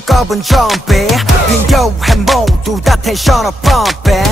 꺼본 좀비. 비교해 모두 다 텐션업 펌핑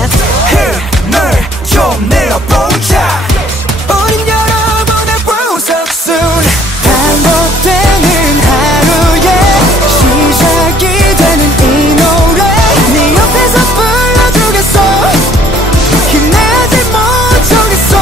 힘을 좀 내어보자. 우린 여러분의 보석 순. 반복되는 하루에 시작이 되는 이 노래. 네 옆에서 불러주겠어 힘내지 못하겠어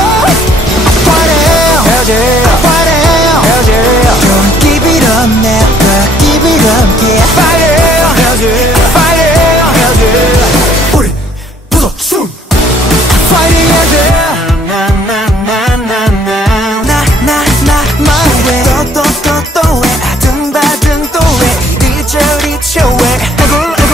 Whatever Whatever Don't give it up never give it up yeah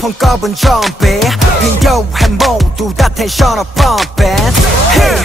다 이어폰 꺼본 좀비 비교해. 모두 다좀 내어보자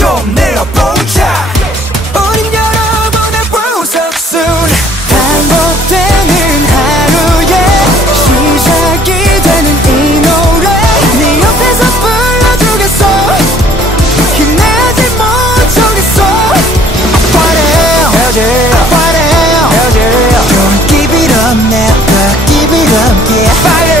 우리가 함께 Fire,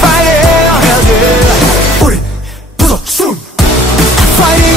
Fire, Fire 우리 무서춤 Fire